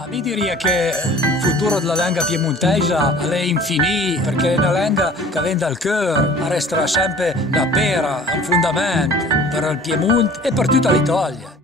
Ma mi direi che il futuro della lingua piemontesa è infinito perché è una lingua che viene dal cuore, resterà sempre una pera, un fondamento per il Piemonte e per tutta l'Italia.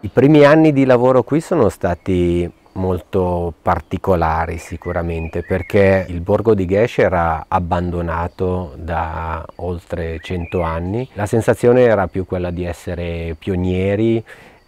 I primi anni di lavoro qui sono stati molto particolari sicuramente perché il borgo di Gesh era abbandonato da oltre 100 anni. La sensazione era più quella di essere pionieri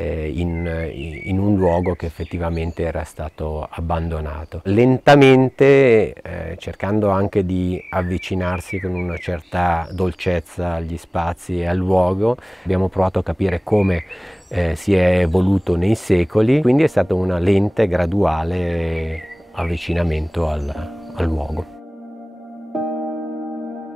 in, in, un luogo che effettivamente era stato abbandonato. Lentamente, eh, cercando anche di avvicinarsi con una certa dolcezza agli spazi e al luogo, abbiamo provato a capire come eh, si è evoluto nei secoli, quindi è stato un lente, graduale avvicinamento al, al luogo.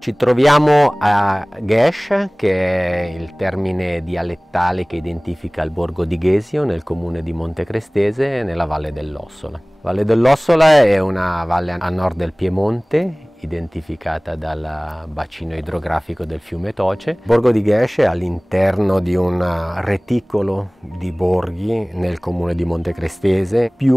Ci troviamo a Gesh, che è il termine dialettale che identifica il borgo di Gesio nel comune di Montecrestese, nella valle dell'Ossola. Valle dell'Ossola è una valle a nord del Piemonte, identificata dal bacino idrografico del fiume Toce. Borgo di Gesce è all'interno di un reticolo di borghi nel comune di Montecrestese. Più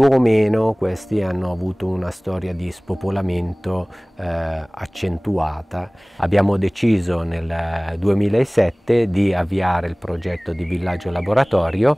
o meno questi hanno avuto una storia di spopolamento eh, accentuata. Abbiamo deciso nel 2007 di avviare il progetto di villaggio laboratorio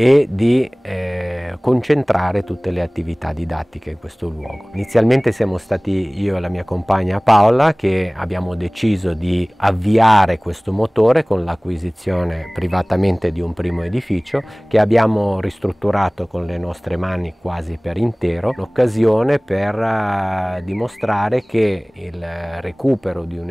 e di eh, concentrare tutte le attività didattiche in questo luogo. Inizialmente siamo stati io e la mia compagna Paola che abbiamo deciso di avviare questo motore con l'acquisizione privatamente di un primo edificio che abbiamo ristrutturato con le nostre mani quasi per intero, l'occasione per uh, dimostrare che il recupero di un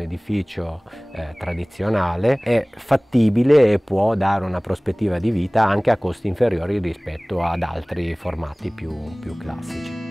edificio eh, tradizionale è fattibile e può dare una prospettiva di vita anche a costi inferiori rispetto ad altri formati più, più classici.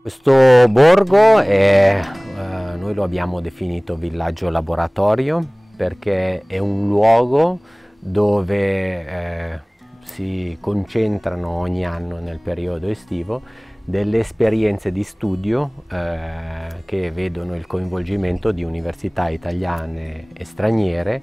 Questo borgo è, eh, noi lo abbiamo definito villaggio laboratorio perché è un luogo dove eh, si concentrano ogni anno nel periodo estivo delle esperienze di studio eh, che vedono il coinvolgimento di università italiane e straniere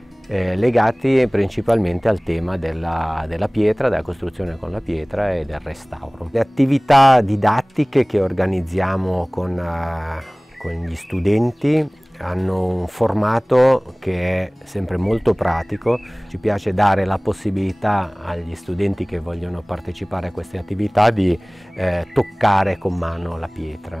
eh, legati principalmente al tema della, della, pietra, della costruzione con la pietra e del restauro. Le attività didattiche che organizziamo con, uh, con gli studenti hanno un formato che è sempre molto pratico, ci piace dare la possibilità agli studenti che vogliono partecipare a queste attività di eh, toccare con mano la pietra.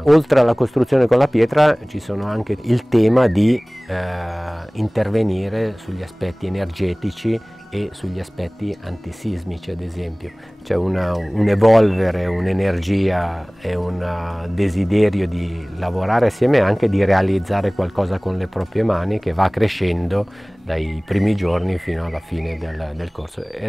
Oltre alla costruzione con la pietra ci sono anche il tema di eh, intervenire sugli aspetti energetici e sugli aspetti antisismici ad esempio. C'è un evolvere, un'energia e un desiderio di lavorare assieme e anche di realizzare qualcosa con le proprie mani che va crescendo dai primi giorni fino alla fine del, del corso e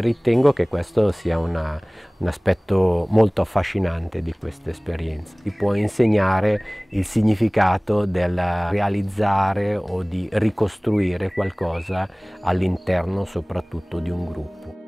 ritengo che questo sia una, un aspetto molto affascinante di questa esperienza. Ti può insegnare il significato del realizzare o di ricostruire qualcosa all'interno soprattutto di un gruppo.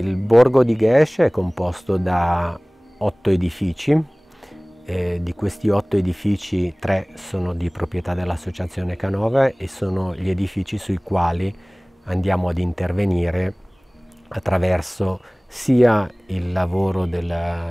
Il borgo di Gesh è composto da otto edifici, eh, di questi otto edifici tre sono di proprietà dell'Associazione Canova e sono gli edifici sui quali andiamo ad intervenire attraverso sia il lavoro della,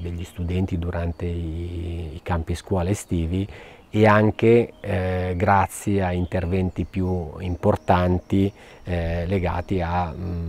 degli studenti durante i, i campi scuola estivi e anche eh, grazie a interventi più importanti eh, legati a, mh, mm,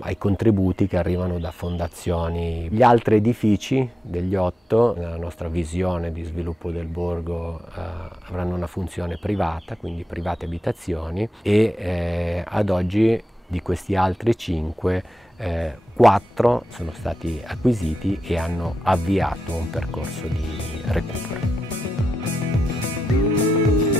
ai contributi che arrivano da fondazioni. Gli altri edifici degli otto, nella nostra visione di sviluppo del borgo, eh, avranno una funzione privata, quindi private abitazioni e eh, ad oggi di questi altri cinque, eh, quattro sono stati acquisiti e hanno avviato un percorso di recupero.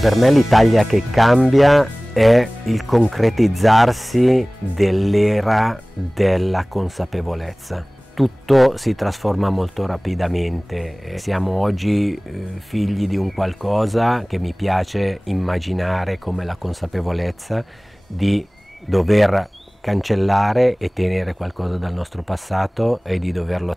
Per me l'Italia che cambia è il concretizzarsi dell'era della consapevolezza. Tutto si trasforma molto rapidamente, siamo oggi eh, figli di un qualcosa che mi piace immaginare come la consapevolezza di dover cancellare e tenere qualcosa dal nostro passato e di doverlo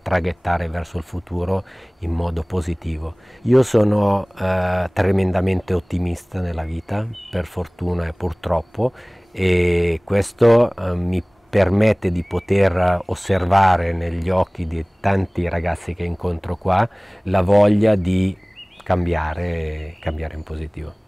traghettare verso il futuro in modo positivo. Io sono eh, tremendamente ottimista nella vita, per fortuna e purtroppo, e questo eh, mi permette di poter osservare negli occhi di tanti ragazzi che incontro qua la voglia di cambiare, cambiare in positivo.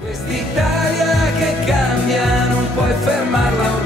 Quest'Italia che cambia non puoi fermarla